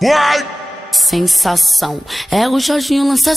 Vai! Sensação. É o Jorginho lança.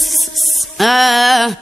É.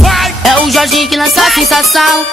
Vai! É o Jorginho que lança a sensação.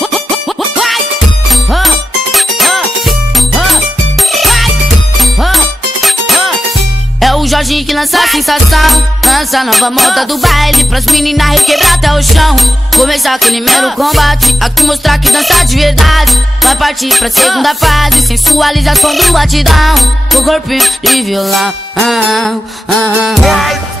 O Jorginho que lança a sensação. Lança nova moda do baile pras meninas requebrar até o chão. Começar aquele mero combate, aqui mostrar que dança de verdade. Vai partir pra segunda fase, sensualização do batidão. Com corpinho de violão. Ah, ah, ah.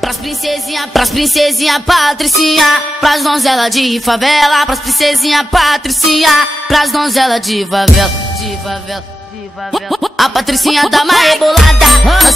Pras princesinha, pras princesinha patricinha Pras donzela de favela Pras princesinha patricinha Pras donzela de favela De favela, de favela A patricinha dá uma rebolada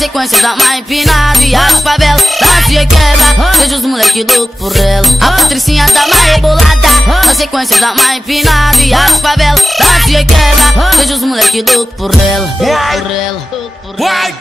sequência dá uma empinada E as favela dança e quebra Veja os moleque louco por ela A patricinha dá uma rebolada. Na sequência dá uma empinada E as favela dança e quebra Veja os moleque louco por ela Por ela,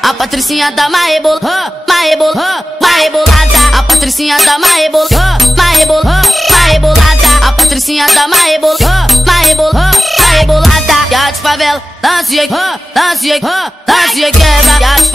a Patricinha dá uma rebol, uma rebol, uma rebolada. A Patricinha dá uma rebol, uma rebol, uma rebolada. A Patricinha dá uma rebol, uma rebol, uma rebolada. E a de favela, dança e e dança e quebra. E a de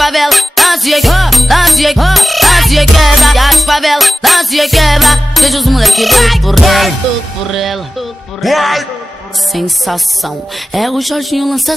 dança e dança e dança e quebra. E a de favela, dança e quebra. Veja os moleque louco por ela, louco por ela, por ela. Sensação, é o Jorginho lança.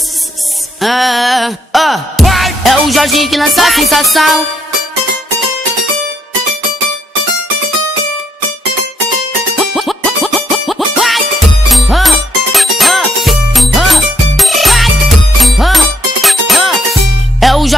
É, é. É o Jorginho que lança a sensação.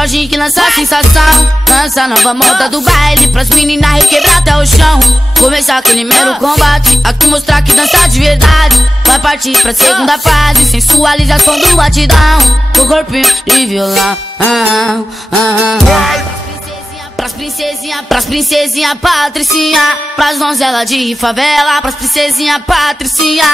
Jorginho que lança sensação. Lança nova moda do baile pras meninas requebrar até o chão. Começar aquele mero combate, aqui mostrar que dança de verdade. Vai partir pra segunda fase, sensualização do batidão. Com corpinho de violão. Ah, ah, ah. Pras princesinha, pras princesinha patricinha Pras donzela de favela Pras princesinha patricinha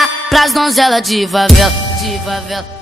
Pras donzela De favela, de favela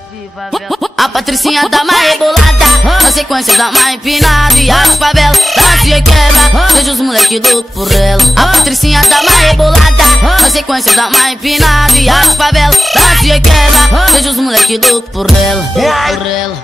A patricinha dá uma rebolada. Na sequência dá uma empinada E as favela dança e quebra. Veja os moleque louco por ela A patricinha dá uma rebolada. Na sequência dá uma empinada E as favela dança e quebra. Veja os moleque louco por ela! Por ela,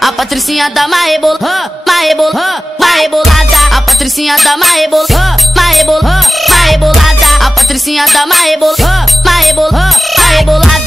a Patricinha dá uma rebol, uma rebol, uma rebolada. A Patricinha dá uma rebol, uma rebol, uma rebolada. A Patricinha dá uma rebol, uma rebol, uma rebolada.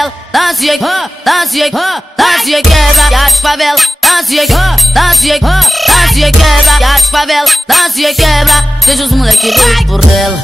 Favela, dança e dança e dança e quebra. E de favela, dança e dança e dança e quebra. E de favela, dança e quebra. Veja os moleque doido por ela.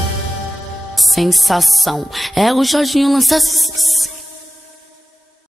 Sensação, é o Jorginho lança.